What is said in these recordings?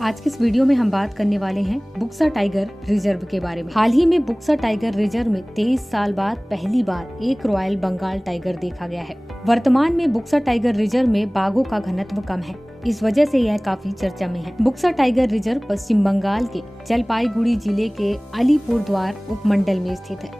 आज के इस वीडियो में हम बात करने वाले हैं बुक्सा टाइगर रिज़र्व के बारे में। हाल ही में बुक्सा टाइगर रिज़र्व में तेईस साल बाद पहली बार एक रॉयल बंगाल टाइगर देखा गया है। वर्तमान में बुक्सा टाइगर रिज़र्व में बाघों का घनत्व कम है। इस वजह से यह काफ़ी चर्चा में है। बुक्सा टाइगर रिज़र्व पश्चिम बंगाल के जलपाईगुड़ी ज़िले के अलीपुर द्वार उपमंडल में स्थित है।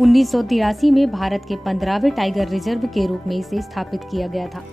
उन्नीस सौ तिरासी में भारत के पंद्रहवे टाइगर रिज़र्व के रूप में इसे स्थापित किया गया था।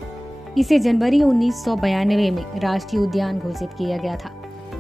इसे जनवरी उन्नीस में राष्ट्रीय उद्यान घोषित किया गया था।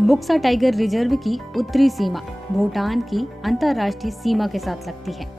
बुक्सा टाइगर रिज़र्व की उत्तरी सीमा भूटान की अंतर्राष्ट्रीय सीमा के साथ लगती है।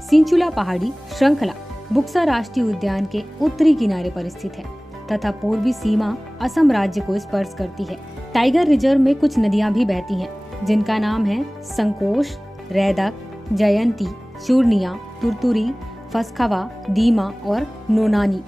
सिंचुला पहाड़ी श्रृंखला बुक्सा राष्ट्रीय उद्यान के उत्तरी किनारे पर स्थित है तथा पूर्वी सीमा असम राज्य को स्पर्श करती है। टाइगर रिज़र्व में कुछ नदियाँ भी बहती हैं, जिनका नाम है संकोश, रैदक, जयंती चूर्निया तुरतुरी, फसखवा, दीमा और नोनानी।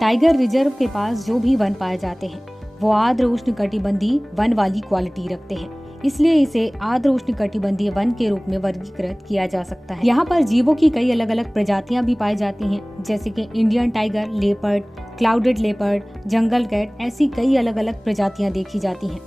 टाइगर रिज़र्व के पास जो भी वन पाए जाते हैं, वो आर्द्र उष्ण कटिबंधी वन वाली क्वालिटी रखते हैं। इसलिए इसे आर्द्र उष्ण कटिबंधीय वन के रूप में वर्गीकृत किया जा सकता है। यहाँ पर जीवों की कई अलग अलग प्रजातियाँ भी पाई जाती हैं, जैसे कि Indian tiger, leopard, clouded leopard, jungle cat, ऐसी कई अलग अलग प्रजातियाँ देखी जाती हैं।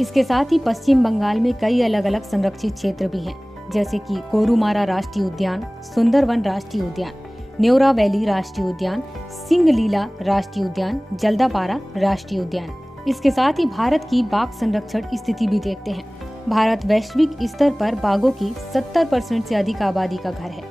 इसके साथ ही पश्चिम बंगाल में कई अलग अलग संरक्षित क्षेत्र भी हैं, जैसे कि कोरुमारा राष्ट्रीय उद्यान, सुंदरवन राष्ट्रीय उद्यान। न्योरा वैली राष्ट्रीय उद्यान सिंगलीला राष्ट्रीय उद्यान, जल्दापारा राष्ट्रीय उद्यान। इसके साथ ही भारत की बाघ संरक्षण स्थिति भी देखते हैं। भारत वैश्विक स्तर पर बाघों की 70 परसेंट से अधिक आबादी का घर है।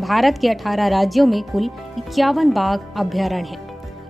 भारत के 18 राज्यों में कुल इक्यावन बाघ अभ्यारण्य है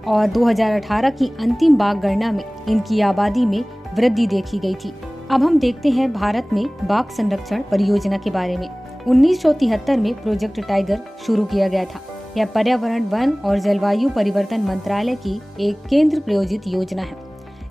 और 2018 की अंतिम बाघ गणना में इनकी आबादी में वृद्धि देखी गई थी। अब हम देखते हैं भारत में बाघ संरक्षण परियोजना के बारे में। उन्नीस सौ तिहत्तर में प्रोजेक्ट टाइगर शुरू किया गया था। यह पर्यावरण, वन और जलवायु परिवर्तन मंत्रालय की एक केंद्र प्रयोजित योजना है।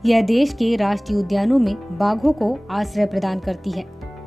यह देश के राष्ट्रीय उद्यानों में बाघों को आश्रय प्रदान करती है।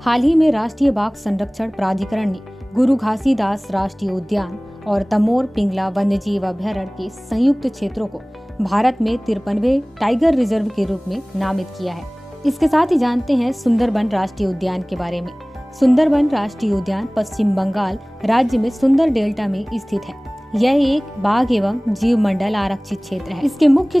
हाल ही में राष्ट्रीय बाघ संरक्षण प्राधिकरण ने गुरु घासीदास राष्ट्रीय उद्यान और तमोर पिंगला वन्य जीव अभ्यारण्य के संयुक्त क्षेत्रों को भारत में तिरपनवे टाइगर रिज़र्व के रूप में नामित किया है। इसके साथ ही जानते हैं सुंदरबन राष्ट्रीय उद्यान के बारे में। सुंदरबन राष्ट्रीय उद्यान पश्चिम बंगाल राज्य में सुंदर डेल्टा में स्थित है। यह एक बाघ एवं जीव मंडल आरक्षित क्षेत्र है। इसके मुख्य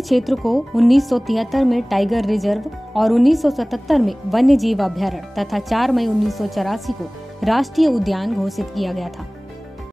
क्षेत्र को 1973 में टाइगर रिज़र्व और 1977 में वन्य जीव अभ्यारण्य तथा 4 मई उन्नीस सौ चौरासी को राष्ट्रीय उद्यान घोषित किया गया था।